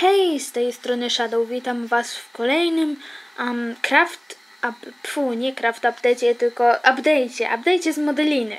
Hej, z tej strony Shadow, witam was w kolejnym um, craft, up, pfu, nie craft update'cie, tylko update'cie, update'cie z modeliny.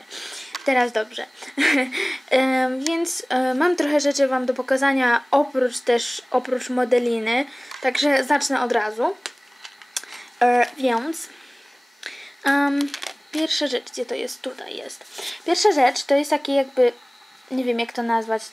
Teraz dobrze. Em, więc e, mam trochę rzeczy wam do pokazania, oprócz też, oprócz modeliny, także zacznę od razu. E, więc um, pierwsza rzecz, gdzie to jest? Tutaj jest. Pierwsza rzecz to jest takie jakby, nie wiem jak to nazwać,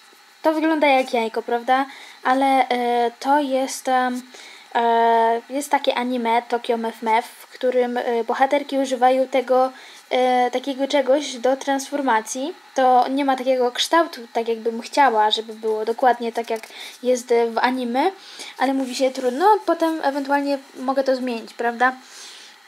to wygląda jak jajko, prawda? Ale e, to jest, em, e, jest takie anime Tokyo Mef Mef, w którym e, bohaterki używają tego e, takiego czegoś do transformacji. To nie ma takiego kształtu, tak jakbym chciała, żeby było dokładnie tak jak jest w anime, ale mówi się trudno, potem ewentualnie mogę to zmienić, prawda?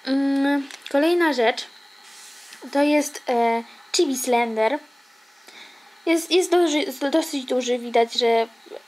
Mm, kolejna rzecz to jest e, Chibi Slender. Jest, jest duży, dosyć duży, widać, że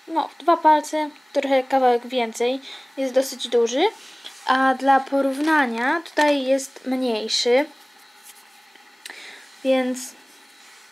no, dwa palce, trochę kawałek więcej, jest dosyć duży. A dla porównania tutaj jest mniejszy, więc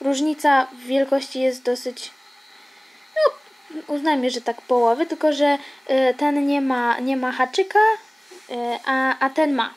różnica w wielkości jest dosyć, no uznajmy, że tak połowy, tylko że y, ten nie ma, nie ma haczyka, y, a, a ten ma.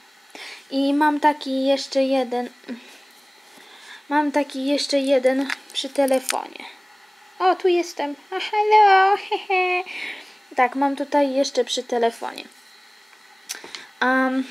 I mam taki jeszcze jeden, mam taki jeszcze jeden przy telefonie. O, tu jestem. A, hello, hehe. Tak, mam tutaj jeszcze przy telefonie. Um,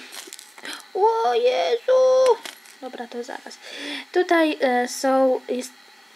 o Jezu! Dobra, to zaraz. Tutaj e, są, jest,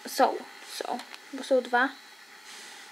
są, są, bo są dwa.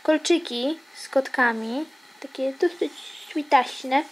Kolczyki z kotkami, takie dosyć switaśne.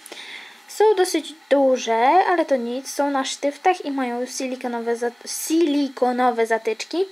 Są dosyć duże, ale to nic. Są na sztyftach i mają silikonowe, silikonowe zatyczki.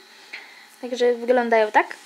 Także wyglądają tak.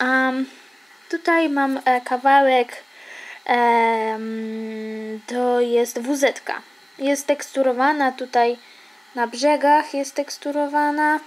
Um, tutaj mam e, kawałek, em, to jest WZ. Jest teksturowana tutaj na brzegach, jest teksturowana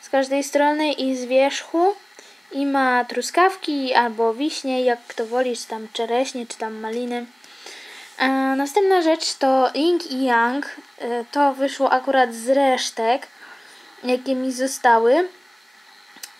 z każdej strony i z wierzchu. I ma truskawki albo wiśnie, jak kto woli, czy tam czereśnie, czy tam maliny. E, następna rzecz to Ying i Yang. E, to wyszło akurat z resztek, jakie mi zostały.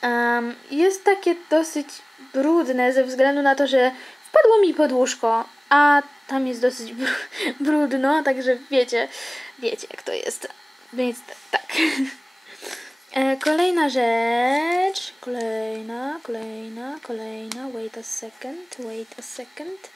Um, jest takie dosyć brudne ze względu na to, że wpadło mi pod łóżko, a tam jest dosyć br brudno, także wiecie, wiecie jak to jest. Więc tak. E, kolejna rzecz, kolejna, kolejna, kolejna, wait a second, wait a second,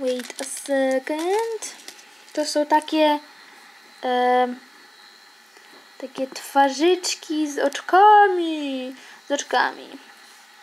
wait a second. To są takie takie twarzyczki z oczkami, z oczkami.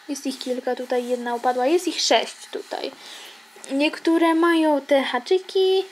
Jest ich kilka tutaj, jedna upadła, jest ich sześć tutaj. Niektóre mają te haczyki,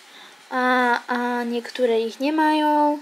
a, a niektóre ich nie mają.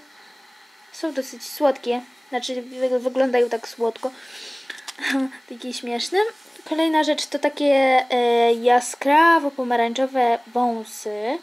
Są dosyć słodkie, znaczy wyglądają tak słodko. takie śmieszne. Kolejna rzecz to takie e, jaskrawo-pomarańczowe wąsy.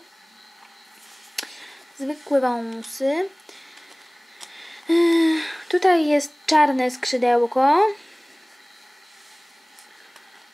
Zwykłe wąsy. Tutaj jest czarne skrzydełko.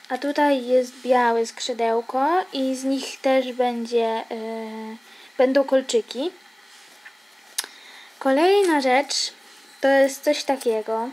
A tutaj jest białe skrzydełko i z nich też będzie, yy, będą kolczyki. Kolejna rzecz to jest coś takiego.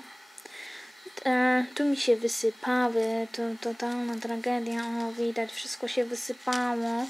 E, tu mi się wysypały, to totalna tragedia, o widać, wszystko się wysypało.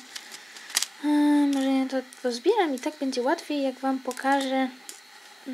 E, może ja to pozbieram i tak będzie łatwiej, jak Wam pokażę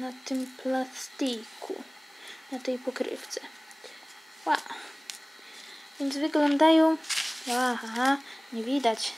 na tym plastiku, na tej pokrywce. Wow. Więc wyglądają, aha, nie widać.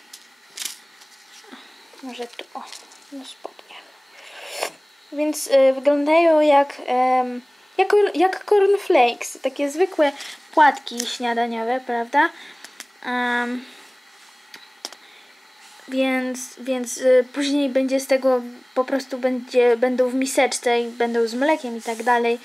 Może tu, o, na spodniach. Więc y, wyglądają jak, y, jak, jak cornflakes, takie zwykłe płatki śniadaniowe, prawda? Um, więc, więc y, później będzie z tego po prostu będzie, będą w miseczce i będą z mlekiem i tak dalej.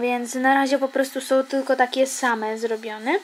Więc na razie po prostu są tylko takie same zrobione.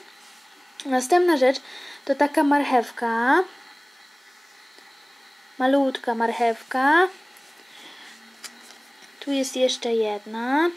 Następna rzecz to taka marchewka. Malutka marchewka. Tu jest jeszcze jedna.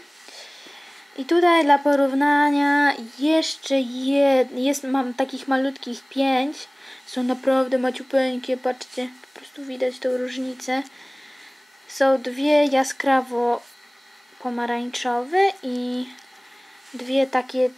I tutaj dla porównania jeszcze jed, jest, mam takich malutkich pięć. Są naprawdę maciupeńkie, patrzcie, po prostu widać tą różnicę. Są dwie jaskrawo pomarańczowe i dwie takie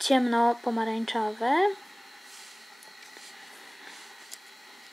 ciemno-pomarańczowe.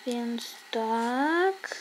Więc tak.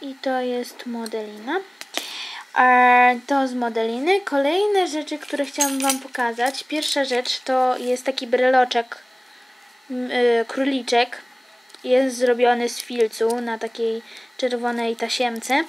I to jest modelina. E, to z modeliny. Kolejne rzeczy, które chciałam Wam pokazać. Pierwsza rzecz to jest taki bryloczek, y, króliczek. Jest zrobiony z filcu na takiej czerwonej tasiemce.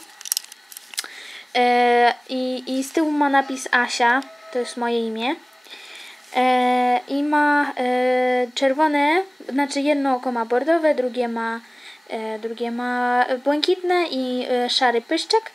E, i, I z tyłu ma napis Asia, to jest moje imię. E, I ma e, czerwone, znaczy jedno oko ma bordowe, drugie ma, e, drugie ma błękitne i e, szary pyszczek.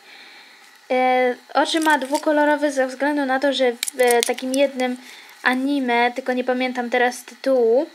E, oczy ma dwukolorowe ze względu na to, że w e, takim jednym anime, tylko nie pamiętam teraz tytułu,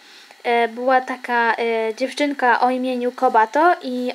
e, była taka dziewczynka o imieniu Kobato i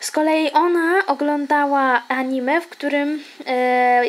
z kolei ona oglądała anime, w którym e,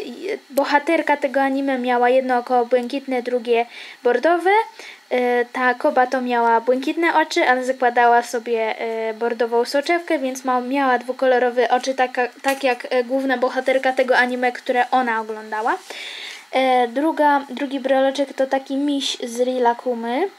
bohaterka tego anime miała jedno oko błękitne, drugie bordowe. E, ta Kobato miała błękitne oczy, ale zakładała sobie e, bordową soczewkę, więc ma, miała dwukolorowe oczy, tak, tak jak e, główna bohaterka tego anime, które ona oglądała. E, druga, drugi breloczek to taki miś z Rilakumy.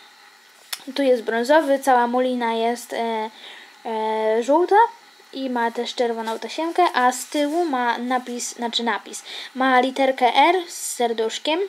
Tu jest brązowy, cała mulina jest e, żółta i ma też czerwoną tasiemkę, a z tyłu ma napis, znaczy napis, ma literkę R z serduszkiem.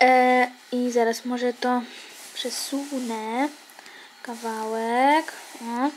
E, I zaraz może to przesunę kawałek. O.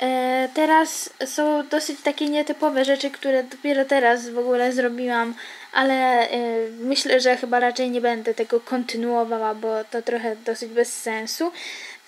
E, teraz są dosyć takie nietypowe rzeczy, które dopiero teraz w ogóle zrobiłam, ale e, myślę, że chyba raczej nie będę tego kontynuowała, bo to trochę dosyć bez sensu.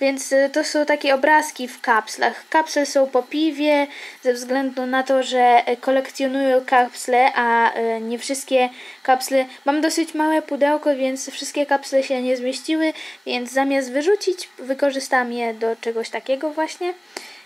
Więc y, to są takie obrazki w kapslach. Kapsle są po piwie ze względu na to, że y, kolekcjonuję kapsle, a y, nie wszystkie kapsle. Mam dosyć małe pudełko, więc wszystkie kapsle się nie zmieściły, więc zamiast wyrzucić, wykorzystam je do czegoś takiego właśnie.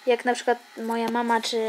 Jak na przykład moja mama czy,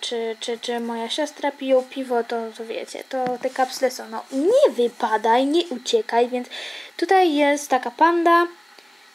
czy, czy, czy moja siostra piją piwo, to, to wiecie, to te kapsle są. No nie wypadaj, nie uciekaj, więc tutaj jest taka panda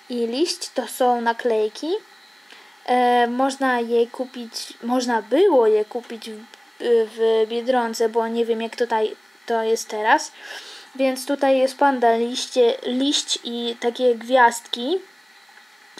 i liść to są naklejki. E, można je kupić, można było je kupić w, w Biedronce, bo nie wiem jak tutaj to jest teraz. Więc tutaj jest panda liście, liść i takie gwiazdki.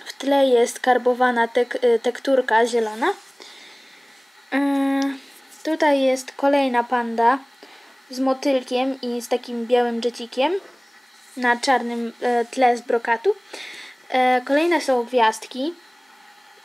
W tle jest karbowana tek, e, tekturka zielona. E, tutaj jest kolejna panda z motylkiem i z takim białym jecikiem na czarnym e, tle z brokatu. E, kolejne są gwiazdki.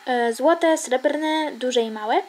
E, złote, srebrne, duże i małe.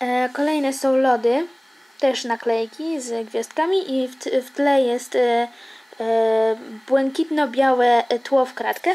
E, kolejne są lody, też naklejki z gwiazdkami i w, tle jest błękitno-białe tło w kratkę.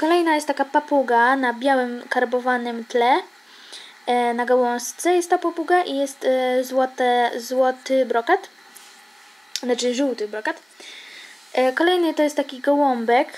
Kolejna jest taka papuga na białym karbowanym tle. Na gałązce jest ta papuga i jest złote, złoty brokat, znaczy żółty brokat. E, kolejny to jest taki gołąbek,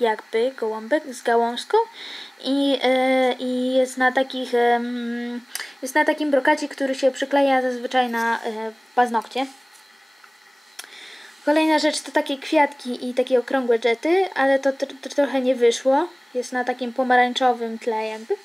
jakby gołąbek z gałązką i, e, i jest na takich jest na takim brokacie, który się przykleja zazwyczaj na e, paznokcie. Kolejna rzecz to takie kwiatki i takie okrągłe jety, ale to, to, to trochę nie wyszło. Jest na takim pomarańczowym tle jakby.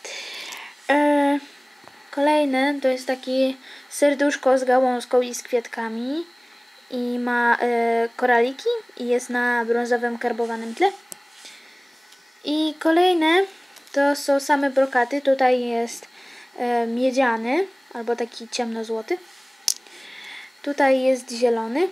Kolejne to jest takie serduszko z gałązką i z kwiatkami i ma e, koraliki i jest na brązowym karbowanym tle. I kolejne to są same brokaty. Tutaj jest e, miedziany albo taki ciemnozłoty. Tutaj jest zielony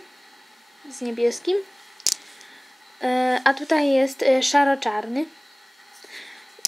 z niebieskim. E, a tutaj jest e, szaro-czarny.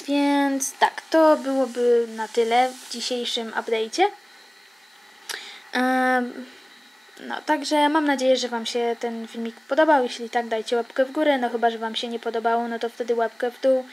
Więc tak, to byłoby na tyle w dzisiejszym update'cie. No, także mam nadzieję, że Wam się ten filmik podobał. Jeśli tak, dajcie łapkę w górę. No chyba, że Wam się nie podobało, no to wtedy łapkę w dół.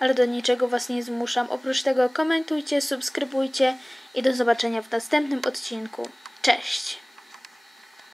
Ale do niczego Was nie zmuszam. Oprócz tego komentujcie, subskrybujcie i do zobaczenia w następnym odcinku. Cześć!